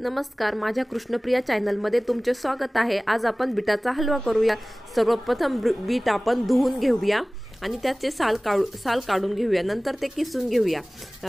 नमस्कार माझ्या कृष्णप्रिया चॅनलमध्ये तुमचे स्वागत आहे. आज आपण बिटाचा हलवा करूया. सर्वप्रथम ब्र- बीट आपण धुवून घेऊया आणि त्याचे साल काढू साल काढून घेऊया. नंतर ते किसून घेऊया.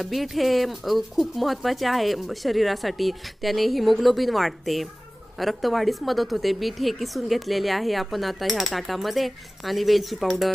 बीट हे खूप महत्त्वाचे आहे शरीरासाठी. त्याने हिमोग्लोबिन वाढते. रक्तवाढीस मदत होते. बीट हे किसून घेतलेले आहे आपण आता ह्या ताटामध्ये. आणि वेलची पावडर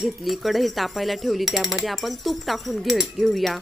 घेतली. कढई तापायला ठेवली. त्यामध्ये आपण तूप टाकून घे घेऊया.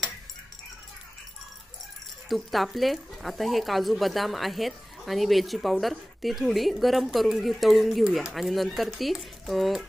तूप तापले. आता हे काजू बदाम आहेत आणि वेलची पावडर. ती थोडी गरम करून घे तळून घेऊया. आणि नंतर ती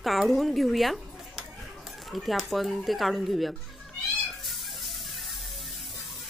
काढून घेऊया. इथे आपण ते काढून घेऊया.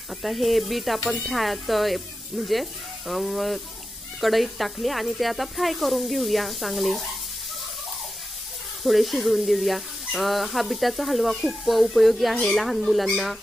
आता हे बीट आपण फ्राय म्हणजे कढईत टाकले आणि ते आता फ्राय करून घेऊया चांगले. थोडे शिजवून देऊया. हा बिटाचा हलवा खूप उपयोगी आहे लहान मुलांना.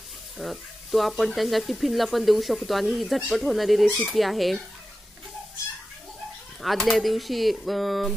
शकतो. तो आपण त्यांच्या टिफिनला पण देऊ शकतो. आणि ही झटपट होणारी रेसिपी आहे. आदल्या दिवशी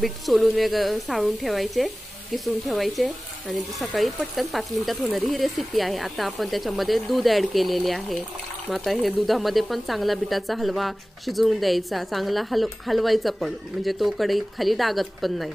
बीट सोलून वेग साळून ठेवायचे किसून ठेवायचे. आणि सकाळी पटकन पाच मिनिटात होणारी ही रेसिपी आहे. आता आपण त्याच्यामध्ये दूध ॲड केलेले आहे. मग आता हे दुधामध्ये पण चांगला बिटाचा हलवा शिजवून द्यायचा. चांगला हल हलवायचा पण. म्हणजे तो कढईत खाली डागत पण नाही.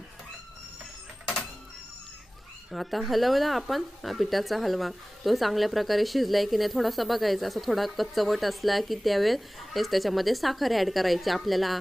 आता हलवला आपण हा पिठाचा हलवा. तो चांगल्या प्रकारे शिजला आहे की नाही थोडासा बघायचा. असा थोडा कच्चवट असला की त्यावेळेस त्याच्यामध्ये साखर ॲड करायची. आपल्याला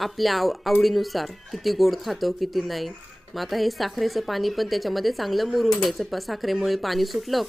आपल्या आव आवडीनुसार किती गोड खातो किती नाही. मग आता हे साखरेचं पाणी पण त्याच्यामध्ये चांगलं मुरून द्यायचं. प साखरेमुळे पाणी सुटलं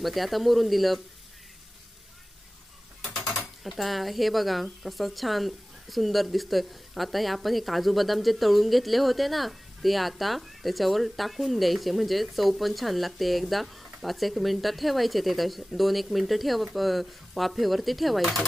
मग ते आता मुरून दिलं. आता हे बघा कसं छान सुंदर दिसतंय. आता हे आपण हे काजू बदाम जे तळून घेतले होते ना ते आता त्याच्यावर टाकून द्यायचे. म्हणजे चव पण छान लागते. एकदा पाच एक मिनटं ठेवायचे ते तसे. दोन एक मिनटं ठेव वाफेवरती ठेवायचे.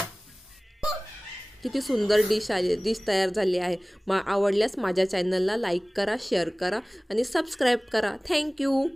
किती सुंदर डिश आली डिश तयार झाली आहे. मा आवडल्यास माझ्या चॅनलला लाईक करा शेअर करा आणि सबस्क्राईब करा. थँक्यू.